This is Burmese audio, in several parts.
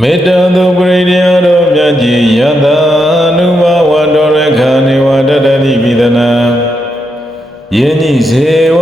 မေတ္တာသူပရိဒေယတော်မြတ်ကြီးယတအနုဘဝတော်ရခာနေဝတတတိပိဒနာယင်းဤဇေဝ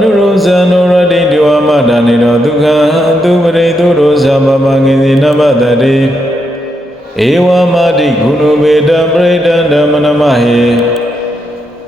နုရောဇံနောရတိတဝမတာနေတော်ဒုက္ခသူပရိသူရောဇမမငင်စီနမတတိဧဝမတိကုဏုပေတပရိဒံဓမ္မနမဟေ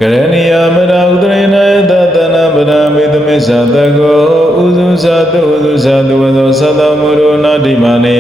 ကရဏီယမရဥဒရေနယတတနာပရမေတမေသတကောဥဇုသတုဥဇုသတုဝသောသတ္တမုရောနာတိမာနေ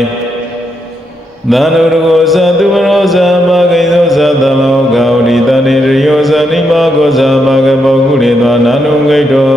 သန္တုရကိုသတုဝရောဇာမဂိသောသတ္တလောကဝတိတဏိရယောဇာနိမကောဇာမဂဘောကုလေသောနာနုဂိတော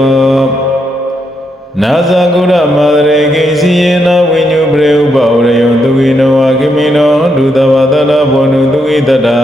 နာဇာကုရမာရေကိစီယေနဝိညုပရေဥပဝရယောသူဝိနောဝကိမိနောဒုတဝတနာဘောနုသူဝိတတံ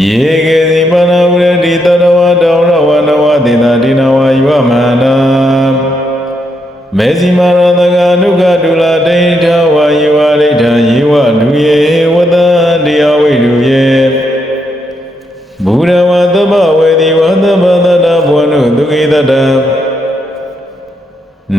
ယေကေစီပနာဝရတိတတဝတောရဝနဝတိနာတိနဝယဝမန္နာ မေဇိမာရတကနုကဒုလာဒိဋ္ဌဝါယေဝဒိဋ္ဌယေဝလူယေဝတတရားဝိလူယေဘုရဝတ္တပဝေဒီဝတ္တပတတဘောနုသူကိတတံ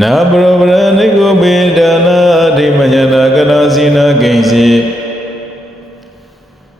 နာပရောပရဏိကိုပေဒါနာအဓိမညနာကနာစီနာဂိဉ္စီ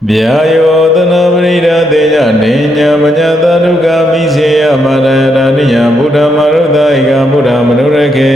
ဗျာယောတနာပရိဒတေညနေညာမညာတဒုက္ခမိစေယမာရဒာနိယဗုဒ္ဓမရုဒ္ဓဧကဗုဒ္ဓမနုရခေ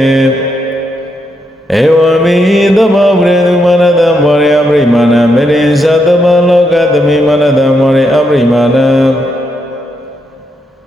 ဧဝမေသမဝရေသူမနတမောရိအပရိမာဏမေရိသတမလောကသမိမနတမောရိအပရိမာဏ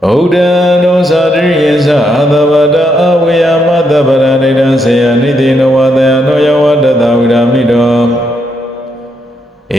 ဩဒံသောသာတိယေသအသဗတအဝေယမတဗရဏိတံဆေယနိတိနဝတယနောယဝတတဝိရာမိတော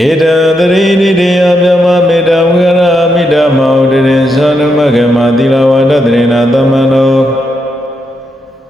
ဧတံတရိနိတေယမြမမေတ္တဝိရမိတ္တမောတရေသနုမဂမသီလဝတတရေနာသမန္တော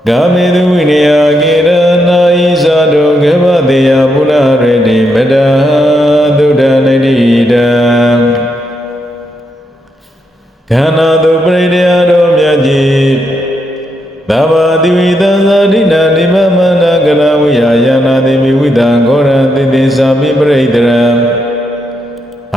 ဂာမေတုဝိနယကေရနာဣဇာတောဂဗတေယပုဏ္ဏရေတိမေတ္တာသုဒ္ဓနိတိတံခန္ဓာ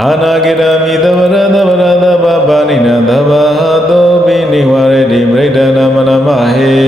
အာနာကိရမိသဗ္ဗရသဗ္ဗရသဗ္ဗပါဏိနာသဗ္ဗဟာတောပိနိဝရတိပရိဒနာမနမဟေ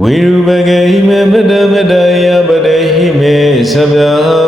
ဝိရုပကေဟိမေမတ္တမတ္တယပတေဟိမေသဗ္ဗ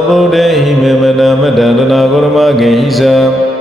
ဗုဒ္ဓဟိမေမတ္တမတ္တတနာဂောရမကေဟိသ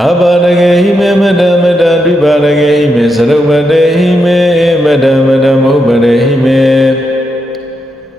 အဘာဒကေဟိမေမတ္တမတ္တဒုဘာဒကေဟိမေသရုပတေဟိမေမတ္တမတ္တမဟုတ်ပတေဟိမေ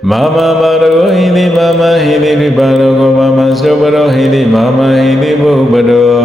မာမမာရောဟိတိမာမဟိတိဒုဘာရောကောမာမသရုပရောဟိတိမာမဟိတိဘုပတော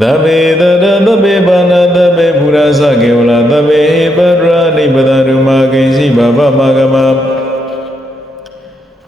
သဗ္ဗေတတသဗ္ဗေပါဏသဗ္ဗေပုရသကေဝလာသဗ္ဗေပရဏိပဒရုမာကိဉ္စီဘဗမဂမ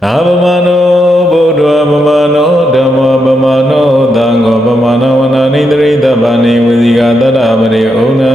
အာဗမနောဗုဒ္ဓအဗမနောဓမ္မောဗမနောသံဃောဗမနောဝနာနိတရိတဗ္ဗနေဝစီကတတ္တပရိဩနာ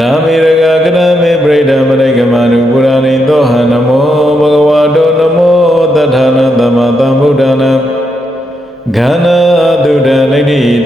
ရမေရကကရမေပရိဒမရိကမနုပုရာဏိသောဟနမောဘဂဝါတောနမောတထာနသမ္မာသမ္ဗုဒ္ဓနာဂန္နာတုဒ္ဓနိတိတံ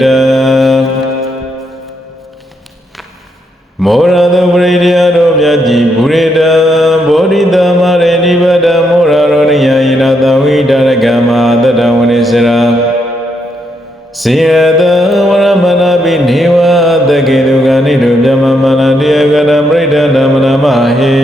ကေတုကနိတုမြမမနာတေကတံပရိဒဓမ္မနာမဟေ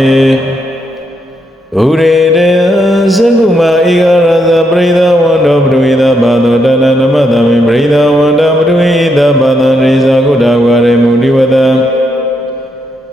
ဥရေတေသကုမဧကရဇပရိဒဝန္တောပရိဒဘာသောတဏနမတမိပရိဒဝန္တပရိဒဘာသံရိဇာကုတဝရေမုနိဝတံ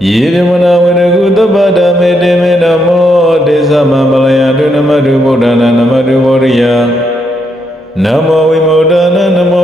ယေရမနာဝရကုသဗ္ဗဓမ္မေတေမေနမောတေသမပလယတုနမတုဗုဒ္ဓနာနမတုဗောရိယနမောဝိမုဒနာနမော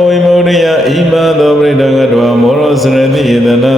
ဝိမုရိယဣမ သောပရိဒကတဝမောရောစရတိယတနာ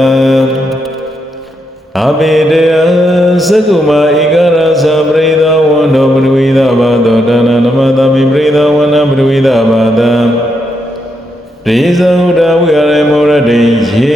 အဘေတေယသကုမဧကရသပရိဒဝန္တောပရိဝိဒဘာသောတဏနမတမိပရိဒဝန္နပရိဝိဒဘာတံဒေဇံဥဒဝိရရေမောရတေယေ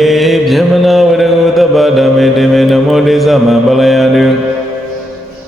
ဗျမနာဝရကုသဗ္ဗဓမ္မေတေမေနမောတေသမပလယတု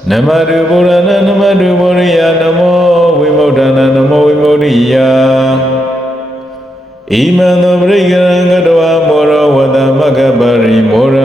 နမတုဗုဒ္ဓနာနမတုဗောရိယနမောဝိမု ddha နာနမောဝိမု ddhi ယ ဣမံသောပရိကရံကတဝမောရဝတမကပရိမောရ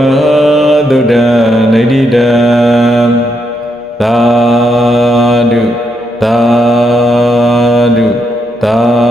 တုဒ္ဓနိတိတံသာဓုသာဓုသာ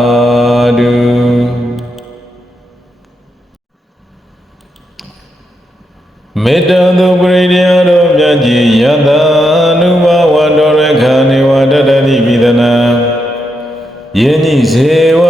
ယင်းဤဇေဝ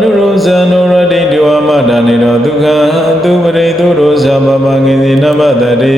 နုရောဇနောရတိတဝမတနေတော်ဒုက္ခသူပရိသူရောဇမမငင်စီနမတတိ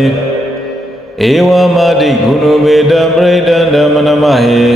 ဧဝမတိကုဏုမေတံပရိဒံဓမ္မနမဟေ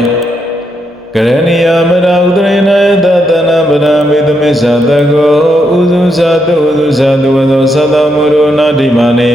ကရဏီယမရဥဒရေနယတတနာပရမေတမေသတကောဥဇုသတုဥဇုသတုဝဇောသတ္တမုရောနာတိမာနေ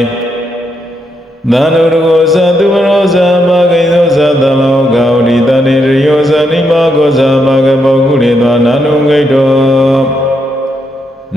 သန္တုရကောသတုဝရောဇာမဂိသောသတ္တလောကဝတိတဏိရယောဇာနိမကောဇာမဂဘောကုလေသော နာနုဂိတော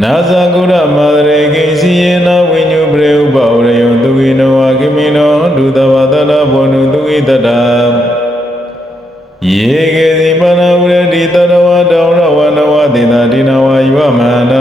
နာဇာကုရမာရေကိစီယေနဝိညုပရေဥပဝရယောသူဝိနောဝကိမိနောဒုတဝတတဘောနုသူဝိတတံယေကေစီပနာဝရတိတတဝတောရဝနဝတိနာတိနာဝယဝမန္တ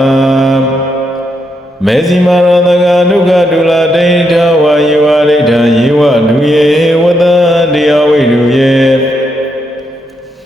မေဇိမာရတကဒုက္ခဒုလာဒိဋ္ဌဝါယေဝဒိဋ္ဌယေဝဒုယေဝတံတရားဝိဒုယေ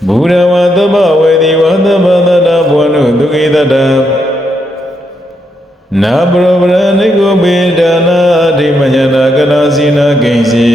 ဘုရ ဘောနုသူကိတတံနာပရပရနိကိုပေဒါနာအတိမညနာကနာစီနာကိဉ္စီ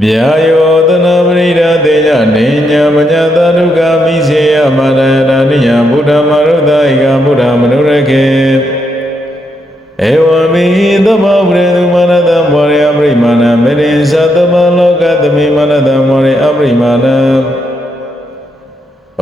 ဗျာယောတနာပရိဒသေညနေညာမညာတဒုက္ခမိစေယမရဏနိယဗုဒ္ဓမရုဒ္ဓဧကဗုဒ္ဓမနုရခေဧဝမေသမဝရေသူမနတံဘောရအပရိမာဏမေရိသသမလောကသမိမနတံဘောရအပရိမာဏ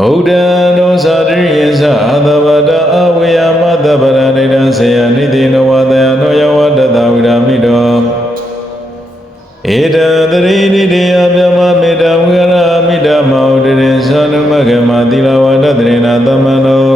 ဩဒံသောသာတရိယသအသဗတအဝေယမတဗရဏိတံဆေယနိတိနဝတယနောယဝတတဝိရာမိတောဧတံတရိနိတေယမြမမေတ္တဝိရမိတ္တမောတရေသနုမဂမသီလဝတတရေနာသမန္တော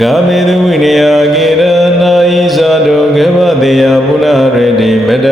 ဂာမေတုဝိနယကေရနာဣဇာတုကေဘတေယမူလရတိမတ္တ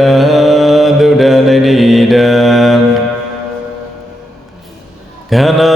သုဒ္ဓနိတိတံခန္ဓာ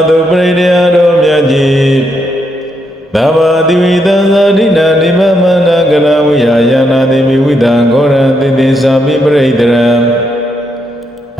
သဗ္ဗတိဝိတံသာဒိနာနိမမနာကရဝိယယာနာတိမိဝိတံဂောရတိတိသာမိပရိဒရံ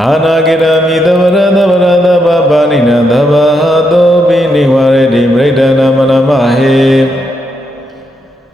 အာနာကိရမိသဗ္ဗရသဗ္ဗရသဗ္ဗပါဏိနသဗ္ဗဟာတောပိနိဝရတိပရိဒနာမနမဟေ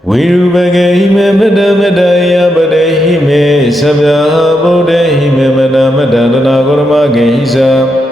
ဝိရုပကေဟိမေမတ္တမတ္တယပတေဟိမေသဗ္ဗဗုဒ္ဓဟိမေမတ္တမတ္တတနာဂောရမကေဟိသ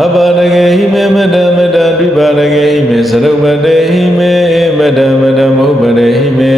အဘာဒဂေဟိမေမတမတဒိဘာဒဂေဟိမေသရုပတေဟိမေမတမတမဟုတ်ပတေဟိမေ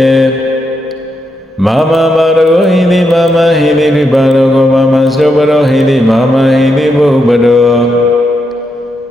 မမမာရောဟိတိမမဟိတိဒိဘာရောကောမမသုပရောဟိတိမမဟိတိဘုပတော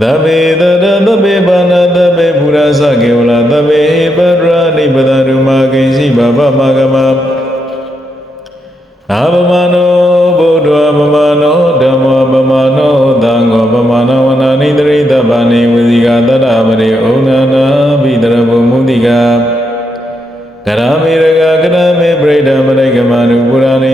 သဗ္ဗေတတသဗ္ဗေပါဏသဗ္ဗေပုရသကေဝလာသဗ္ဗေပရဏိပဒရုမာကိဉ္စီဘဗမဂမအပမနော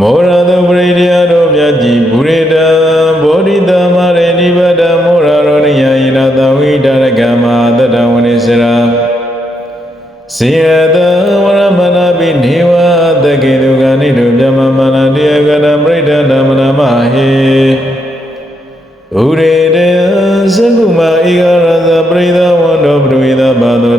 မောရတုပရိ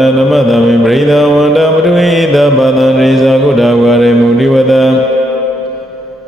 ဘာသောတဏနမတမိပရိဒဝန္တပရိဒဘာသရိဇာကုတဝရေမုနိဝတံ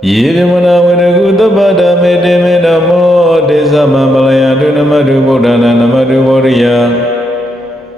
ယေရမနာဝရကုသဗ္ဗဓမ္မေတေမေနမောတေသမမလယတုနမတုဗုဒ္ဓနာနမတုဗောရိယ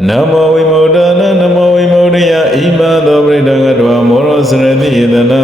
နမောဝိမုဒ္ဒနာနမောဝိမုဒ္ဒယဣမသောပရိဒကတောမောရောစရတိယတနာ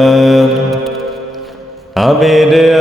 အဘေတေယ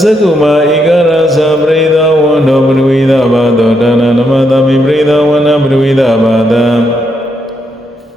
သကုမဧကရသပရိဒဝန္တောပရိဝိဒဘာသောဒါနနမတမိပရိဒဝန္နပရိဝိဒဘာတံ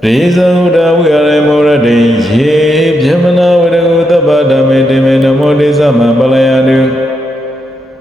ဒေဇဥဒဝိရမောရတေယေဗျမနာဝရကုသဗ္ဗဓမ္မေတေမေနမောတေသမပလယတု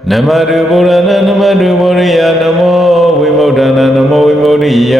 နမတုဗုရဏနမတုဗောရိယနမောဝိမု dda နာနမောဝိမုရိယ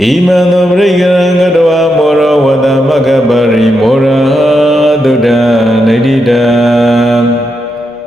ဣမံသောပရိကရံကတဝမောရဝတမကပရိမောရ တုဒ္ဒနိတိတံ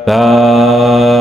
သာဓုသာ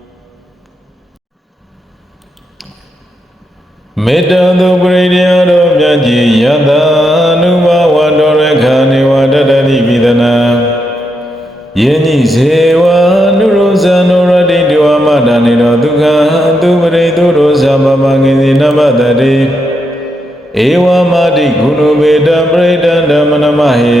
တံပရိဒံဓမ္မနမဟေ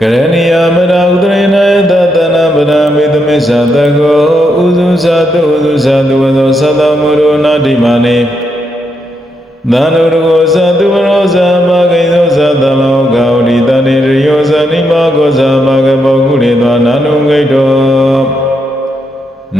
ကရဏီယမရဥဒရေနယတတနာပဒံမေတမေသတကောဥဇုသတုဥဇုသတုဝသောသတ္တမုရောနာတိမာနေသန္တုရကိုသတုဝရောဇမဂိသောသတ္တမောဂောတိတဏိရယောဇနိမကောဇမဂဘောကုလေသောနာနုဂိတော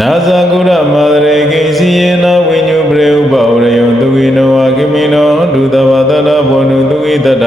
နာဇဂုရမာရေကိစီယေနဝိညုပရေဥပဝရယောသူဝိနောဝကိမိနောဒုတဝတနာဘောနုသူဝိတတ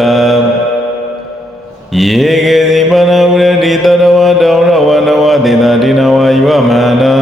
ယေကေစီပနာဝရတိတတဝတောရဝနဝတိနာတိနဝယဝမနာ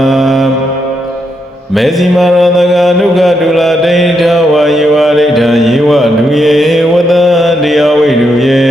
မေဇိမာရတကနုခတုလာဒိဋ္ဌဝါယဝဒိဋ္ဌယေဝလူယေဝတံတရားဝိတုယေ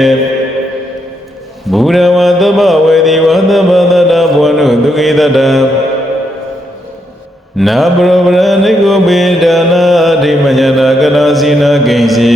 ဘုရဝတ္တပဝေဒီဝတ္တပတတဘောနုသူကိတတ နာပရပရနိကိုပေဒါနာအဓိမညာနာကနာစီနာကိဉ္စီ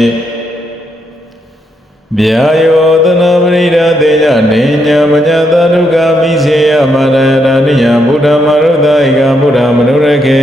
ဗျာယောတနာပရိဒတေညနေညာမညာတဒုက္ခမိစေယမာရဏနိယဗုဒ္ဓမရုဒ္ဒဧကဗုဒ္ဓမနုရခေ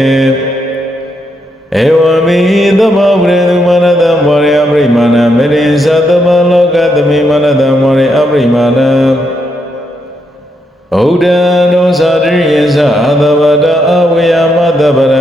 ဧဝမိသမဝရေသူမနတံဘောရအပရိမာဏမေရိသတမလောကသမိမနတံဘောရအပရိမာဏ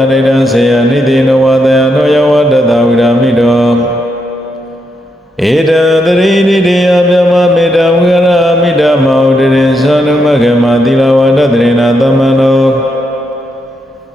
တဗရဏိတံဆေယနိတိနဝတယနောယဝတ္တဝိရာမိတောဧတံတရိနိတေယမြမမေတ္တဝိရမိတ္တမောတရေသနုမဂမသီလဝတ္တတရေနာသမန္နော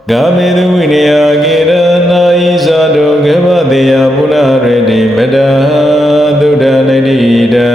ဂာမေတုဝိနယကေရနာဣဇာတုခေဘတေယပုဏ္ဏရေတိမတ္တသုဒ္ဓနိတိတံ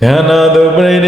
ခန္ဓာသူပရိဒေယတော်မြတ်ကြီး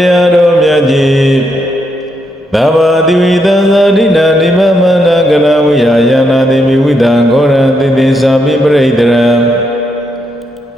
သဗ္ဗတိဝိတံသာတိနာနိမမနာကလဝိယယာနာတိမိဝိတံဂောရံတိတိသာမိပရိဒရံ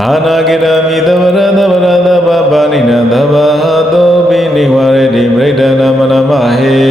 အာနာကိရမိသဗ္ဗရသဗ္ဗရသဗ္ဗပါဏိနသဗ္ဗဟာတောပိနိဝရတိပရိဒနာမနမဟေ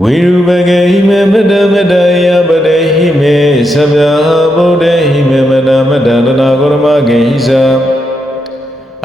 ဝိရုပကေဟိမေမတ္တမတ္တယပတေဟိမေသဗ္ဗဗုဒ္ဓဟိမေမတ္တမတ္တတနာဂောရမကေဟိသ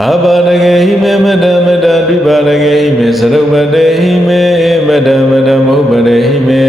အဘာဒဂေဟိမေမတမတဒိဘာဒဂေဟိမေသရုပတေဟိမေမတမတမဟုတ်ပတေဟိမေ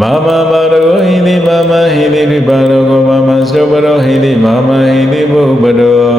မာမမာရဂောဟိတိမာမဟိတိဒိဘာရဂောမာမသရုပရောဟိတိမာမဟိတိဘုပတော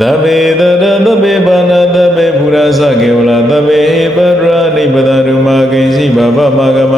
သဗ္ဗေတရသဗ္ဗေဘာနာသဗ္ဗေပုရသကေဝလာသဗ္ဗေပရဏိပဒရုမာကိဉ္စီဘဗမဂမ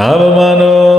အဘမနော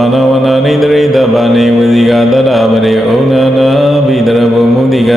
မနာဝနာနိတရိတဗာနေဝစီကတတ္တပရိဩနာနာဘိတရဘုမုတိက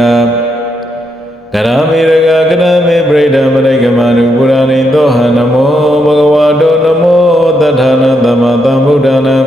ကရမေရကကရမေပရိဒမရိကမနုပုရာဏိသောဟနမောဘဂဝါတောနမောတထာနာသမ္မာသမ္ဗုဒ္ဓနာ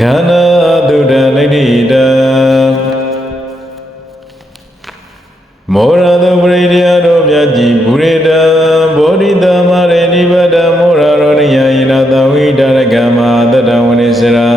ဂန္နာတုဒ္ဓနိတိတံမောရတုပရိဒ ဝိတရကမတတဝနိစရာ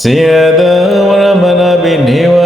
စေယတဝရမနာပိနေဝ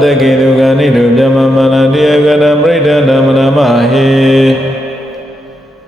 တကေတုကနိတုမြမမနာတေကရပရိဒဓမ္မနာမဟေ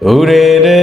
ဥရေတေ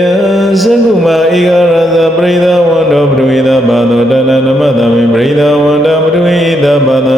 သကုမဧကရသပရိဒဝန္တောပရိဒဘာသောတဏနမတမိပရိဒဝန္တပရိဒဘာသ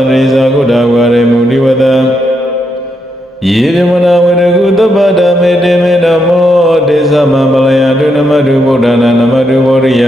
သမံပလယတုနမတုဗုဒ္ဓနာနမတုဝရိယ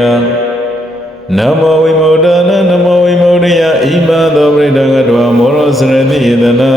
နမောဝိမုဒ္ဒနာနမောဝိမုဒ္ဒယဣမသောပရိဒကတောမောရောစရတိယတနာ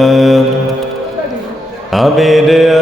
အဘေတေယ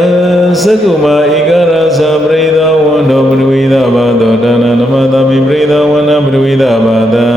သကုမဧကရသပရိဒဝန္တောပရိဝိဒဘာသောဒါနနမတမိပရိဒဝန္နပရိဝိဒဘာသံ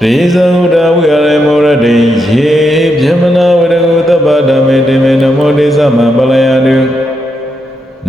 ဒေဇံဥဒဝိရမောရတေယေဗျမနာဝရကုသဗ္ဗဓမ္မေတေမေနမောဒေသမံပလယတု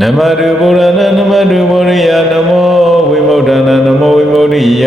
နမတုဗုဒ္ဓနာနမတုဗုရိယနမောဝိမုဒ္ဒနာနမောဝိမုဒ္ဓိယ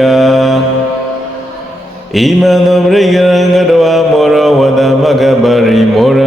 ဣမံသောပရိကရံကတဝမောရဝတမကပရိမောရ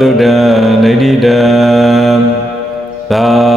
သုဒ္ဓနိတိတံသာ